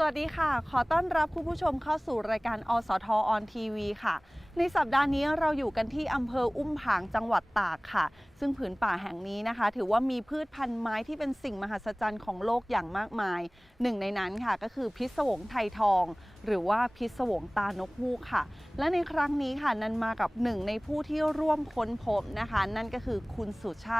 สวัสดีค่ะ ขอต้อนรับคุณผู้ชมเข้าสู่รายการอสทออนทีวีค่ะ ในสัปดาห์นี้เราอยู่กันที่อำเภออุ้มผางจังหวัดตากค่ะ ซึ่งผืนป่าแห่งนี้นะคะ ถือว่ามีพืชพันธุ์ไม้ที่เป็นสิ่งมหัศจรรย์ของโลกอย่างมากมาย หนึ่งในนั้นค่ะก็คือพิศวงไทยทอง หรือว่าพิศวงตานกฮูกค่ะ และในครั้งนี้ค่ะนันมากับหนึ่งในผู้ที่ร่วมค้นพบนะคะ นั่นก็คือคุณสุชา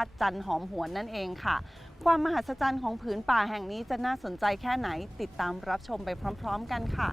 ติจันหอมหวนนั่นเองค่ะ ความมหัศจรรย์ของผืนป่าแห่งนี้จะน่าสนใจแค่ไหน ติดตามรับชมไปพร้อม ๆ กันค่ะ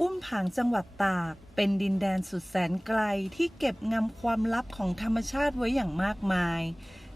อุ้มผางจังหวัดตาก เป็นดินแดนสุดแสนไกลที่เก็บงำความลับของธรรมชาติไว้อย่างมากมาย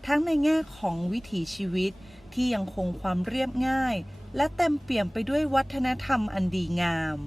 ทั้งในแง่ของวิถีชีวิตที่ยังคงความเรียบง่าย และเต็มเปี่ยมไปด้วยวัฒนธรรมอันดีงาม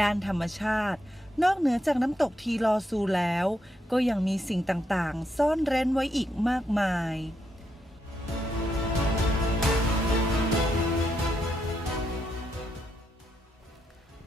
ด้านธรรมชาติ นอกเหนือจากน้ำตกทีลอซูแล้ว ก็ยังมีสิ่งต่างๆ ซ่อนเร้นไว้อีกมากมาย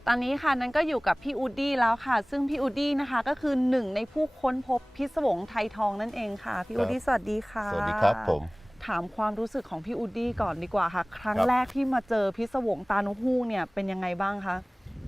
ตอนนี้ค่ะนั้นก็อยู่กับพี่อูดดี้แล้วค่ะ ซึ่งพี่อูดดี้นะคะก็คือหนึ่งในผู้ค้นพบพิศวงไทยทองนั่นเองค่ะพี่อูดดี้สวัสดีค่ะสวัสดีครับผม ถามความรู้สึกของพี่อูดดี้ก่อนดีกว่าค่ะ ครั้งครับ แรกที่มาเจอพิศวงตานุฮูกเนี่ยเป็นยังไงบ้างคะ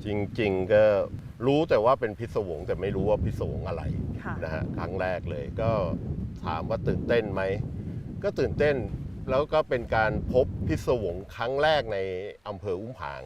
จริงๆก็รู้แต่ว่าเป็นพิศวงแต่ไม่รู้ว่าพิศวงอะไรค่ะ นะฮะครั้งแรกเลยก็ถามว่าตื่นเต้นไหม ก็ตื่นเต้นแล้วก็เป็นการพบพิศวงครั้งแรกในอำเภออุ้มผาง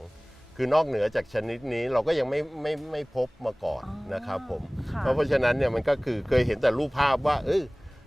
คือนอกเหนือจากชนิดนี้เราก็ยังไม่ไม่ไม่พบมาก่อนอ๋อ นะครับผม ค่ะเพราะฉะนั้นเนี่ยมันก็คือเคยเห็นแต่รูปภาพว่าเออ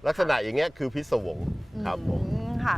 ลักษณะอย่างเงี้ยคือพิศวงครับผม อืมค่ะ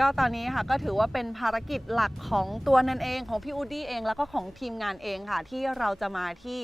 ก็ตอนนี้ค่ะก็ถือว่าเป็นภารกิจหลักของตัวนันเองของพี่อูดดี้เองแล้วก็ของทีมงานเองค่ะ ที่เราจะมาที่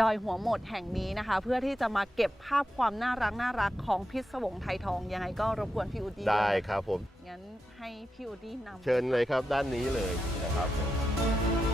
ดอยหัวหมดแห่งนี้นะคะ เพื่อที่จะมาเก็บภาพความน่ารักน่ารักของพิศวงไทยทองยังไงก็รบกวนพี่อูดดี้ได้วยนะะครับผมงั้นให้พี่อูดดี้นำเชิญเลยครับด้านนี้เลยนะครับผม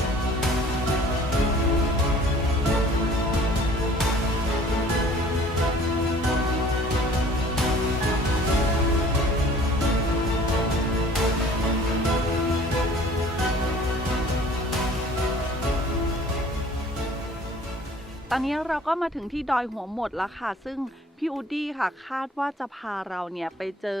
ตอนนี้เราก็มาถึงที่ดอยหัวหมดแล้วค่ะ ซึ่งพี่อูดดี้ค่ะ คาดว่าจะพาเราเนี่ยไปเจอ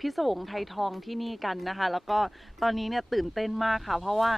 พิศวงไทยทองที่นี่กันนะคะ แล้วก็ตอนนี้เนี่ยตื่นเต้นมากค่ะ เพราะว่า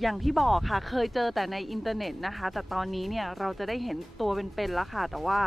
อย่างที่บอกค่ะเคยเจอแต่ในอินเทอร์เน็ตนะคะ แต่ตอนนี้เนี่ยเราจะได้เห็นตัวเป็นๆแล้วค่ะ แต่ว่า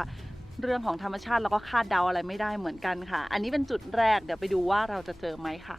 เรื่องของธรรมชาติเราก็คาดเดาอะไรไม่ได้เหมือนกันค่ะ อันนี้เป็นจุดแรกเดี๋ยวไปดูว่าเราจะเจอไหมค่ะ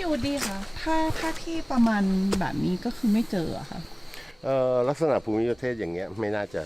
พี่อูดดี้คะถ้าถ้าที่ประมาณแบบนี้ก็คือไม่เจออะค่ะ เอ่อลักษณะภูมิประเทศอย่างเงี้ยไม่น่าจะ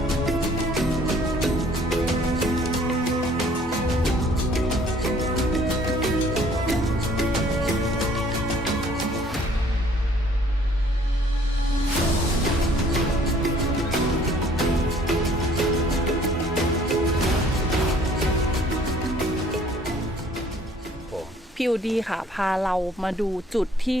พาเรามาดูจุดที่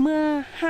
เมื่อ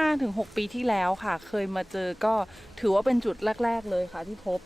5-6 ปีที่แล้วค่ะ เคยมาเจอก็ถือว่าเป็นจุดแรก ๆ เลยค่ะที่พบ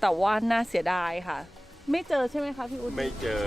แต่ว่าน่าเสียดายค่ะ ไม่เจอใช่ไหมคะพี่อุ้นไม่เจอ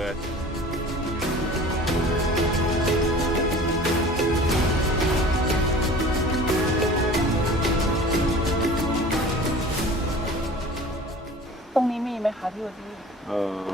ตรงนี้มีไหมคะพี่วุฒิเออ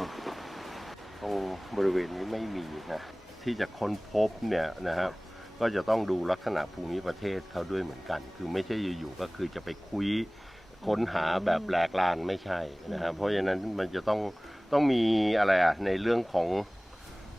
ตรงบริเวณนี้ไม่มีนะ ที่จะค้นพบเนี่ยนะครับก็จะต้องดูลักษณะภูมิประเทศเขาด้วยเหมือนกัน คือไม่ใช่อยู่ๆก็คือจะไปคุยค้นหาแบบแหลกลานไม่ใช่นะครับเพราะฉะนั้นมันจะต้องต้องมีอะไรอะในเรื่องของ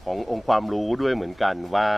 ขององค์ความรู้ด้วยเหมือนกันว่า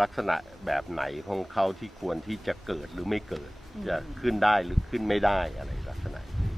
ลักษณะแบบไหนของเขาที่ควรที่จะเกิดหรือไม่เกิด จะขึ้นได้หรือขึ้นไม่ได้อะไรลักษณะนี้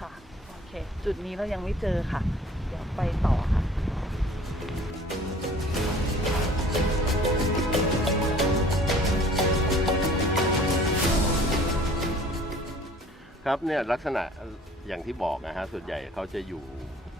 ค่ะโอเค จุดนี้เรายังไม่เจอค่ะ เดี๋ยวไปต่อค่ะ ครับเนี่ยลักษณะอย่างที่บอกนะฮะส่วนใหญ่เขาจะอยู่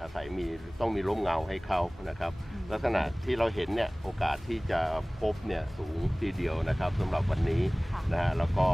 อาศัยมีต้องมีร่มเงาให้เขานะครับอืมลักษณะที่เราเห็นเนี่ยโอกาสที่จะพบเนี่ยสูงทีเดียวนะครับสำหรับวันนี้ค่ะนะฮะแล้วก็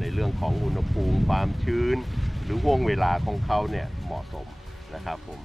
ในเรื่องของอุณหภูมิความชื้น หรือห่วงเวลาของเขาเนี่ยเหมาะสมนะครับผม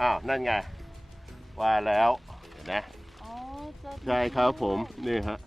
อ้าวนั่นไงว่าแล้วเห็นไหมอ๋อเจอใช่ครับผมนี่ฮะ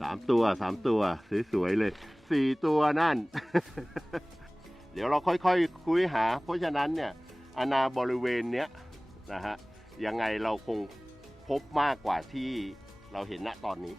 สามตัวสามตัวสวยๆเลยสี่ตัวนั่น เดี๋ยวเราค่อยๆคุยหา เพราะฉะนั้นเนี่ยอาณาบริเวณเนี้ยนะฮะยังไงเราคงพบมากกว่าที่เราเห็นณตอนนี้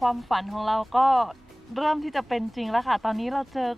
ความฝันของเราก็เริ่มที่จะเป็นจริงแล้วค่ะ ตอนนี้เราเจอ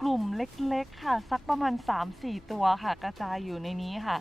กลุ่มเล็กๆค่ะ สักประมาณ 3-4 ตัวค่ะ กระจายอยู่ในนี้ค่ะ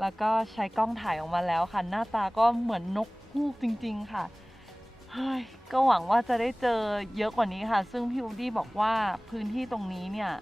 แล้วก็ใช้กล้องถ่ายออกมาแล้วค่ะ หน้าตาก็เหมือนนก ฮูกจริง ๆ ค่ะเฮ้ยก็หวังว่าจะได้เจอเยอะกว่านี้ค่ะ ซึ่งพี่อูดดี้บอกว่าพื้นที่ตรงนี้เนี่ย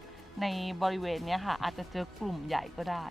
ในบริเวณเนี้ยค่ะ อาจจะเจอกลุ่มใหญ่ก็ได้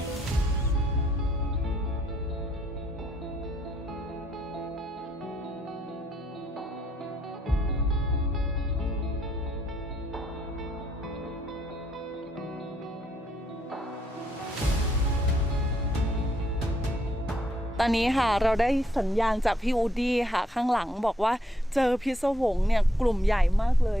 อนนี้ค่ะเราได้สัญญาณจากพี่อูดี้ค่ะ ข้างหลังบอกว่าเจอพิศวงเนี่ยกลุ่มใหญ่มากเลย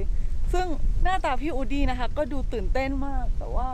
ซึ่งหน้าตาพี่อูดดี้นะคะ ก็ดูตื่นเต้นมาก แต่ว่า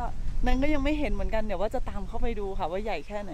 นั้นก็ยังไม่เห็นเหมือนกันเดี๋ยวว่าจะตามเข้าไปดูค่ะว่าใหญ่แค่ไหน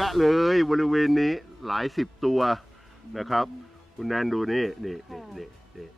ยเยอะแยะเลยบริเวณนี้หลายสิบตัวนะครับ คุณแนนดูนี่นี่นี่นี่นี่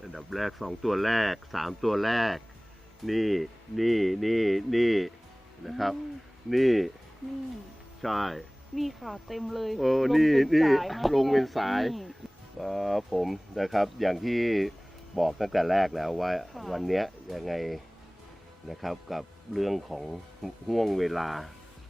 อันดับแรกสองตัวแรกสามตัวแรก นี่นี่นี่นี่นะครับ นี่ นี่ใช่นี่ค่ะเต็มเลยโอ้ลงนี่เป็นนี่สายมากลงเป็นสายนี่ครับผมนะครับอย่างที่บอกตั้งแต่แรกแล้วว่าค่ะวันเนี้ยยังไงนะครับกับเรื่องของห่วงเวลา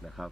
นะครับ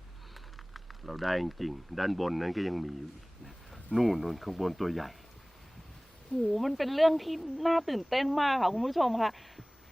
เราได้จริงๆด้านบนนั้นก็ยังมีอยู่อีกนะนู่นนู่นข้างบนตัวใหญ่ โหมันเป็นเรื่องที่น่าตื่นเต้นมากค่ะคุณผู้ชมค่ะ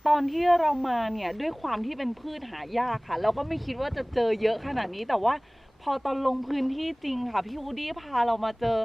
ตอนที่เรามาเนี่ยด้วยความที่เป็นพืชหายากค่ะ เราก็ไม่คิดว่าจะเจอเยอะขนาดนี้ แต่ว่าพอตอนลงพื้นที่จริงค่ะ พี่วูดดี้พาเรามาเจอ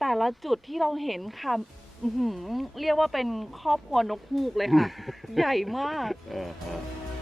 แต่ละจุดที่เราเห็นค่ะอื้อหือเรียกว่าเป็นครอบครัวนกฮูกเลยค่ะ ใหญ่มาก เออฮะโอ้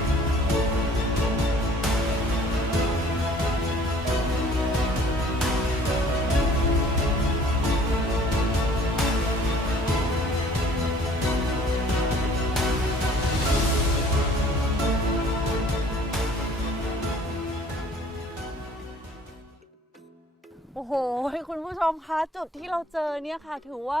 มคะจุดที่เราเจอเนี่ยค่ะ ถือว่า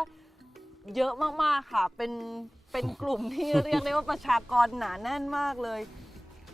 เยอะมากๆค่ะ เป็นเป็นกลุ่มที่เรียกได้ว่าประชากรหนาแน่นมากเลย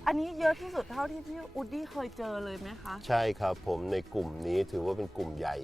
อันนี้เยอะที่สุดเท่าที่พี่อุดดี้เคยเจอเลยไหมคะ ใช่ครับผมในกลุ่มนี้ถือว่าเป็นกลุ่มใหญ่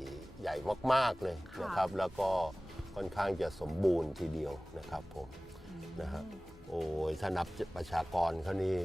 ใหญ่มาก ๆเลยค่ะนะครับ แล้วก็ค่อนข้างจะสมบูรณ์ทีเดียวนะครับผมนะฮะโอ้ยถ้านับประชากรเขานี่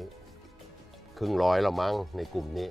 ครึ่งร้อยละมั้งในกลุ่มนี้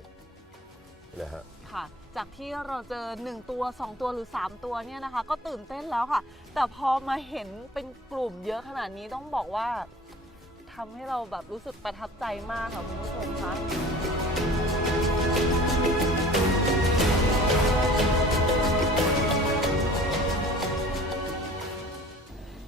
นะฮะค่ะ จากที่เราเจอ 1 ตัว 2 ตัวหรือ 3 ตัวเนี่ยนะคะ ก็ตื่นเต้นแล้วค่ะ แต่พอมาเห็นเป็นกลุ่มเยอะขนาดนี้ต้องบอกว่าทำให้เราแบบรู้สึกประทับใจมากค่ะคุณผู้ชมคะ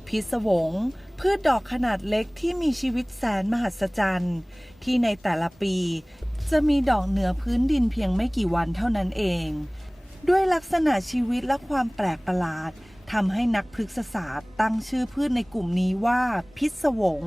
พิศวง พืชดอกขนาดเล็กที่มีชีวิตแสนมหัศจรรย์ ที่ในแต่ละปี จะมีดอกเหนือพื้นดินเพียงไม่กี่วันเท่านั้นเอง ด้วยลักษณะชีวิตและความแปลกประหลาดทำให้นักพฤกษศาสตร์ตั้งชื่อพืชในกลุ่มนี้ว่าพิศวง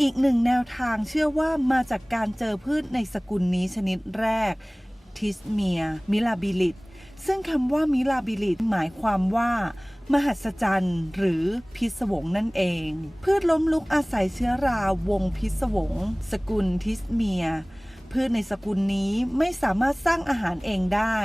อีกหนึ่งแนวทางเชื่อว่ามาจากการเจอพืชในสกุลนี้ชนิดแรก ทิสเมีย มิลาบิลิต ซึ่งคำว่ามิลาบิลิตหมายความว่า มหัศจรรย์ หรือพิศวงนั่นเอง พืชล้มลุกอาศัยเชื้อราวงพิศวง สกุลทิสเมีย พืชในสกุลนี้ไม่สามารถสร้างอาหารเองได้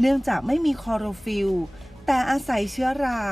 เนื่องจากไม่มีคอโรฟิลแต่อาศัยเชื้อรา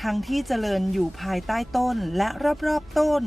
ทั้งที่เจริญอยู่ภายใต้ต้นและรอบๆต้น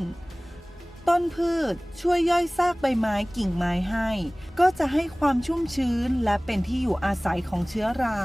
ต้นพืชช่วยย่อยซากใบไม้กิ่งไม้ให้ ก็จะให้ความชุ่มชื้นและเป็นที่อยู่อาศัยของเชื้อรา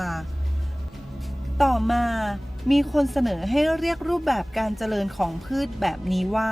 ต่อมา มีคนเสนอให้เรียกรูปแบบการเจริญของพืชแบบนี้ว่า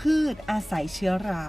พืชอาศัยเชื้อรา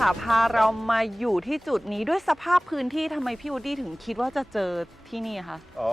ค่ะ พาเรามาอยู่ที่จุดนี้ด้วยสภาพพื้นที่ทำไมพี่อูดดี้ถึงคิดว่าจะเจอที่นี่คะ อ๋อ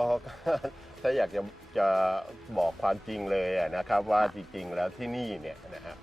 ถ้าอยากจะจะบอกความจริงเลยอะนะครับว่าค่ะจริงๆแล้วที่นี่เนี่ยนะฮะ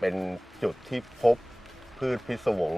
เป็นจุดที่พบพืชพิศวง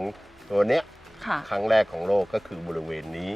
ตัวเนี้ยค่ะ ครั้งแรกของโลกก็คือบริเวณนี้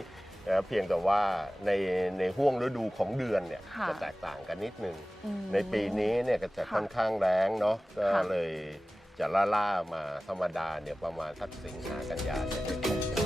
นะเพียงแต่ว่าในในห่วงฤดูของเดือนเนี่ยค่ะ จะแตกต่างกันนิดนึง อืม ในปีนี้เนี่ยก็จะค่ะค่อนข้างแรงเนาะก็ค่ะเลย จะล่าล่าๆมาธรรมดาเนี่ยประมาณสักสิงหากันยาจะได้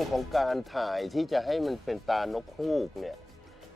เรื่องของการถ่ายที่จะให้มันเป็นตานกฮูกเนี่ย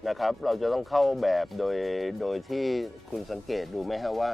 นะครับ เราจะต้องเข้าแบบโดยโดยที่คุณสังเกตดูไหมฮะว่า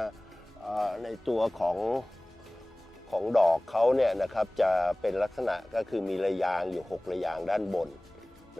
ในตัวของของดอกเขาเนี่ยนะครับจะเป็นลักษณะก็คือมีระยางอยู่ 6 ระยางด้านบน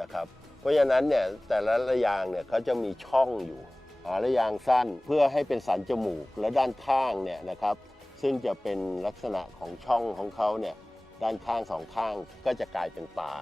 นะครับ เพราะฉะนั้นเนี่ยแต่ละระยางเนี่ยเขาจะมีช่องอยู่อ่าระยางสั้นเพื่อให้เป็นสันจมูกและด้านข้างเนี่ยนะครับ ซึ่งจะเป็นลักษณะของช่องของเขาเนี่ย ด้านข้างสองข้างก็จะกลายเป็นป่า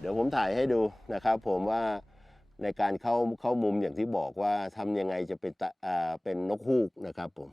เดี๋ยวผมถ่ายให้ดูนะครับผมว่าในการเข้าเข้ามุมอย่างที่บอกว่าทำยังไงจะเป็นอ่าเป็นนกฮูกนะครับผม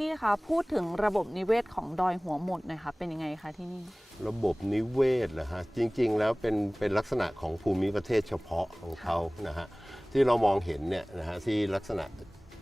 ดดี้คะพูดถึงระบบนิเวศของดอยหัวหมดหน่อยค่ะเป็นยังไงคะที่นี่ ระบบนิเวศเหรอฮะจริง ๆ แล้วเป็นเป็นลักษณะของภูมิประเทศเฉพาะของเขานะฮะที่เรามองเห็นเนี่ยนะฮะที่ลักษณะ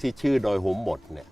ที่ชื่อดอยหัวหมดเนี่ย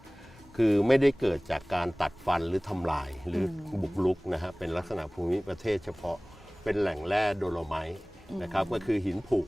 คือไม่ได้เกิดจากการตัดฟันหรือทำลายหรืออบุกลุกนะฮะเป็นลักษณะภูมิประเทศเฉพาะ เป็นแหล่งแร่โดโลไมต์นะครับก็คือหินผุ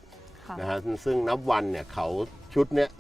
ค่ะนะฮะซึ่งนับวันเนี่ยเขาชุดเนี้ย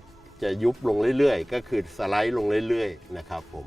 จะยุบลงเรื่อยๆ ก็คือสไลด์ลงเรื่อยๆนะครับผม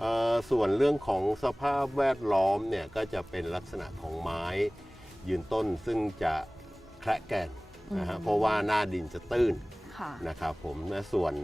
เอ่อส่วนเรื่องของสภาพแวดล้อมเนี่ยก็จะเป็นลักษณะของไม้ยืนต้นซึ่งจะแคระแกนนะฮะเพราะว่าหน้าดินจะตื้นค่ะนะครับผมและส่วน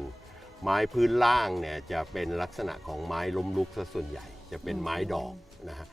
ไม้พื้นล่างเนี่ยจะเป็นลักษณะของไม้ล้มลุกซะส่วนใหญ่ จะเป็นไม้ดอกนะฮะ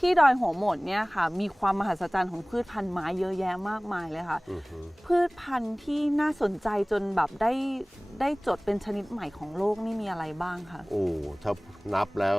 ที่ดอยหัวหมดเนี่ยค่ะ มีความมหัศจรรย์ของพืชพันธุ์ไม้เยอะแยะมากมายเลยค่ะ อือฮึพืชพันธุ์ที่น่าสนใจจนแบบได้ได้จดเป็นชนิดใหม่ของโลกนี่มีอะไรบ้างคะ โอ้ถ้านับแล้ว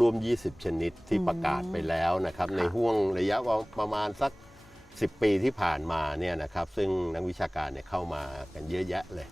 รวมๆ 20 ชนิดที่อืมประกาศไปแล้วนะครับค่ะในห่วงระยะประมาณสัก 10 ปีที่ผ่านมาเนี่ยนะครับ ซึ่งนักวิชาการเนี่ยเข้ามากันเยอะแยะเลย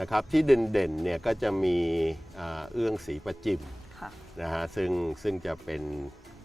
นะครับ ที่เด่นๆเนี่ยก็จะมีอ่าเอื้องสีประจิม ค่ะ นะฮะซึ่งซึ่งจะเป็น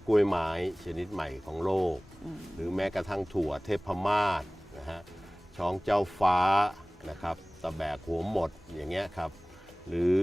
กล้วยไม้ชนิดใหม่ของโลกอืมหรือแม้กระทั่งถั่วเทพมาศนะฮะช้องเจ้าฟ้านะครับตะแบกหัวหมดอย่างเงี้ยครับ หรือ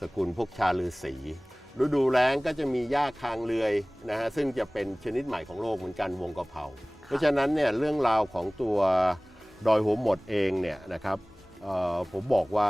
สกุลพวกชาลือสีฤดูแล้งก็จะมีหญ้าคางเลือยนะฮะซึ่งจะเป็นชนิดใหม่ของโลกเหมือนกันวงกะเพราเพราะฉะนั้นเนี่ยเรื่องราวของตัวดอยหัวหมดเองเนี่ยนะครับเอ่อผมบอกว่า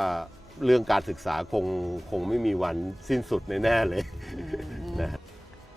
เรื่องการศึกษาคงคงไม่มีวันสิ้นสุดแน่ๆเลยนะฮะ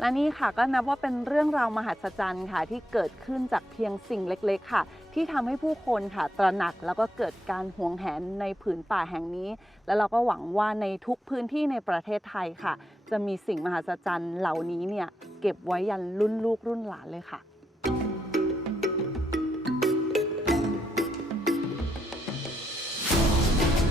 และนี่ค่ะก็นับว่าเป็นเรื่องราวมหัศจรรย์ค่ะ ที่เกิดขึ้นจากเพียงสิ่งเล็กๆค่ะ ที่ทำให้ผู้คนค่ะ ตระหนักแล้วก็เกิดการหวงแหนในผืนป่าแห่งนี้ และเราก็หวังว่าในทุกพื้นที่ในประเทศไทยค่ะ จะมีสิ่งมหัศจรรย์เหล่านี้เนี่ยเก็บไว้ยันรุ่นลูกรุ่นหลานเลยค่ะ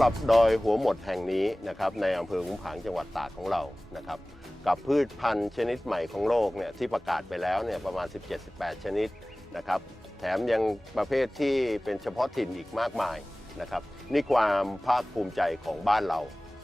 ปรับดอยหัวหมดแห่งนี้นะครับในอำเภอขุนผางจังหวัดตากของเรานะครับกับพืชพันธุ์ชนิดใหม่ของโลกเนี่ยที่ประกาศไปแล้วเนี่ยประมาณ 17-18 ชนิดนะครับแถมยังประเภทที่เป็นเฉพาะถิ่นอีกมากมายนะครับนี่ความภาคภูมิใจของบ้านเรา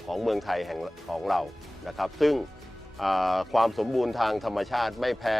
ของเมืองไทยแห่งของเรานะครับ ซึ่งความสมบูรณ์ทางธรรมชาติไม่แพ้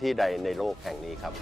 ที่ใดในโลกแห่งนี้ครับ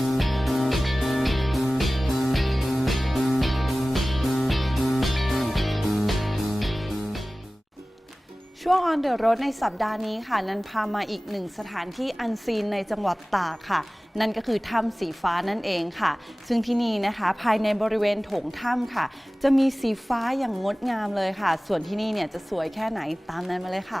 ช่วง On the Road ในสัปดาห์นี้ค่ะ นันพามาอีกหนึ่งสถานที่อันซีนในจังหวัดตากค่ะ นั่นก็คือถ้ำสีฟ้านั่นเองค่ะ ซึ่งที่นี่นะคะภายในบริเวณโถงถ้ำค่ะ จะมีสีฟ้าอย่างงดงามเลยค่ะ ส่วนที่นี่เนี่ยจะสวยแค่ไหนตามนั้นมาเลยค่ะ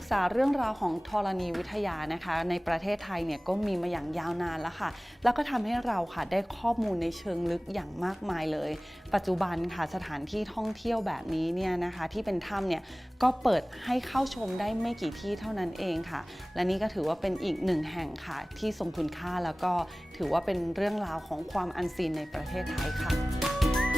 ศึกษาเรื่องราวของธรณีวิทยานะคะ ในประเทศไทยเนี่ยก็มีมาอย่างยาวนานแล้วค่ะ แล้วก็ทำให้เราค่ะได้ข้อมูลในเชิงลึกอย่างมากมายเลย ปัจจุบันค่ะสถานที่ท่องเที่ยวแบบนี้เนี่ยนะคะ ที่เป็นถ้ำเนี่ยก็เปิดให้เข้าชมได้ไม่กี่ที่เท่านั้นเองค่ะ และนี่ก็ถือว่าเป็นอีกหนึ่งแห่งค่ะ ที่ทรงคุณค่าแล้วก็ถือว่าเป็นเรื่องราวของความอันซีนในประเทศไทยค่ะ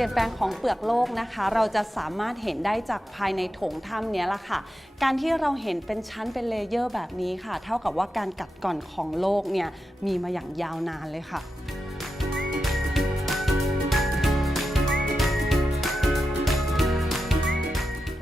ปลี่ยนแปลงของเปลือกโลกนะคะ เราจะสามารถเห็นได้จากภายในโถงถ้ำเนี้ยละค่ะ การที่เราเห็นเป็นชั้นเป็นเลเยอร์แบบนี้ค่ะ เท่ากับว่าการกัดก่อนของโลกเนี่ยมีมาอย่างยาวนานเลยค่ะ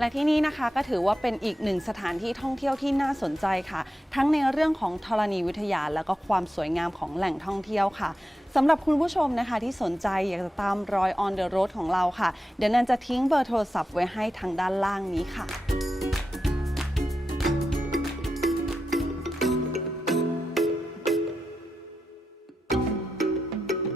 และที่นี่นะคะก็ถือว่าเป็นอีกหนึ่งสถานที่ท่องเที่ยวที่น่าสนใจค่ะ ทั้งในเรื่องของธรณีวิทยา แล้วก็ความสวยงามของแหล่งท่องเที่ยวค่ะ สำหรับคุณผู้ชมนะคะที่สนใจอยากจะตามรอย On the Road ของเราค่ะ เดี๋ยวนันจะทิ้งเบอร์โทรศัพท์ไว้ให้ทางด้านล่างนี้ค่ะ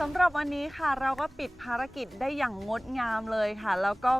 สำหรับวันนี้ค่ะเราก็ปิดภารกิจได้อย่างงดงามเลยค่ะ แล้วก็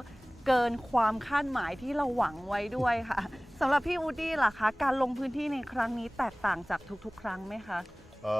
เกินความคาดหมายที่เราหวังไว้ด้วยค่ะสำหรับพี่อูดี้ล่ะคะ การลงพื้นที่ในครั้งนี้แตกต่างจากทุกๆ ครั้งไหมคะ เอ่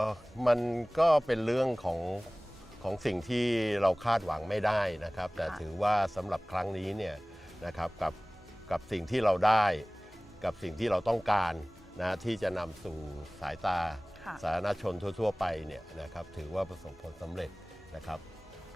อมันก็เป็นเรื่องของของสิ่งที่เราคาดหวังไม่ได้นะครับ แต่ค่ะ ถือว่าสำหรับครั้งนี้เนี่ยนะครับกับกับสิ่งที่เราได้ กับสิ่งที่เราต้องการนะที่จะนำสู่สายตา ค่ะ สาธารณชนทั่ว ๆ ไปเนี่ยนะครับถือว่าประสบผลสำเร็จนะครับ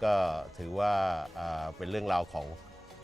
ก็ถือว่าอ่าเป็นเรื่องราวของ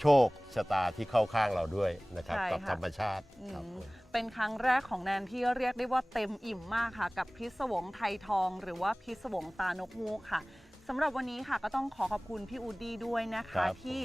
โชคชะตาที่เข้าข้างเราด้วยนะครับ ใช่กับค่ะ ธรรมชาติอืมครับผม เป็นครั้งแรกของแนนที่เรียกได้ว่าเต็มอิ่มมากค่ะ กับพิศวงไทยทอง หรือว่าพิศวงตานกฮูกค่ะสำหรับวันนี้ค่ะก็ต้องขอขอบคุณพี่อูดี้ด้วยนะครัคะ บ ที่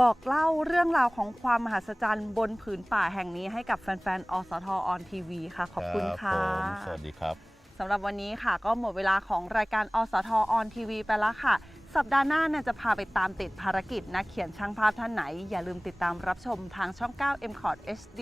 บอกเล่าเรื่องราวของความมหัศจรรย์บนผืนป่าแห่งนี้ให้กับแฟนๆอสทออนทีวีค่ะ ขอบคุณรับค่ะผมสวัสดีครับ สำหรับวันนี้ค่ะก็หมดเวลาของรายการอสทออนทีวีไปแล้วค่ะ สัปดาห์หน้าเนี่ยจะพาไปตามติดภารกิจนักเขียนช่างภาพท่านไหน อย่าลืมติดตามรับชมทางช่อง 9 m c o t HD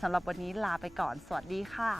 สำหรับวันนี้ลาไปก่อน สวัสดีค่ะ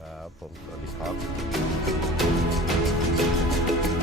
ครับผมสวัสดีครับ